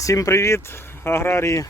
Всім привіт, аграрії.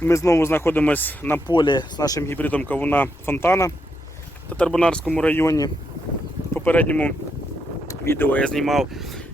Ми знову знаходимося на полі з нашим гібридом кавуна Фонтана в Татарбунарському районі. В попередньому відео я знімав,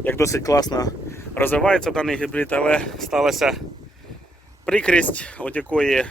як досить класно розвивається даний гібрид, але сталася прикрість, от якої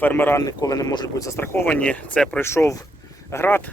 фермера ніколи не можуть бути застраховані. Це пройшов град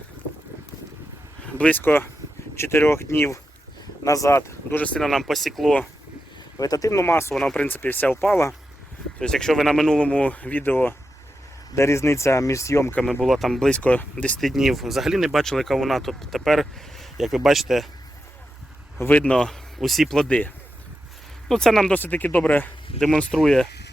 близько 4 днів назад. Дуже сильно нам посікло вегетативну масу, вона в принципі вся впала. Тобто, якщо ви на минулому відео, де різниця між зйомками була там близько 10 днів, взагалі не бачили кавуна, то тепер, як ви бачите, видно усі плоди. Ну, Це нам досить таки добре демонструє,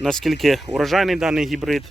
наскільки урожайний даний гібрид.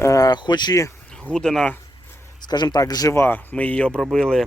Е, хоч і гудина, скажімо так, жива, ми її обробили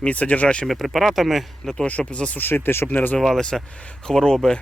міцсодержащими препаратами для того, щоб засушити, щоб не розвивалися хвороби.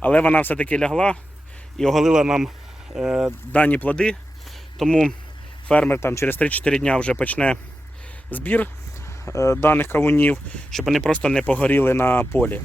Але вона все-таки лягла і оголила нам е, дані плоди. Тому фермер там через 3-4 дня вже почне збір е, даних кавунів, щоб вони просто не погоріли на полі.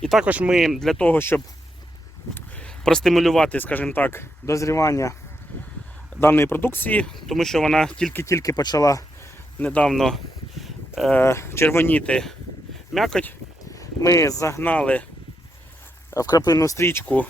І також ми для того, щоб простимулювати, скажімо так, дозрівання даної продукції, тому що вона тільки-тільки почала недавно червоніти м'якоть. Ми загнали в краплинну стрічку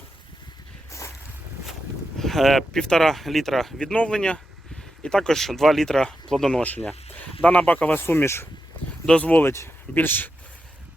е, півтора літра відновлення і також 2 літра плодоношення. Дана бакова суміш дозволить більш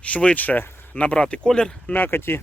швидше набрати колір м'якоті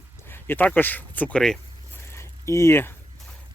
і також цукри. І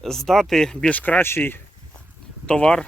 здати більш кращий товар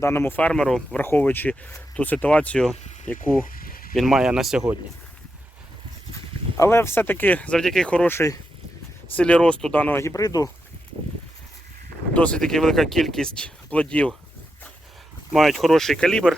даному фермеру, враховуючи ту ситуацію, яку він має на сьогодні. Але все-таки завдяки хорошій силі росту даного гібриду, досить таки велика кількість плодів мають хороший калібр.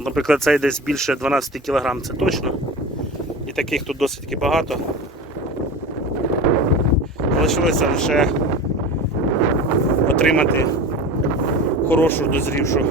Наприклад, цей десь більше 12 кг, це точно. І таких тут досить таки багато. Залишилося лише отримати хорошу дозрівшу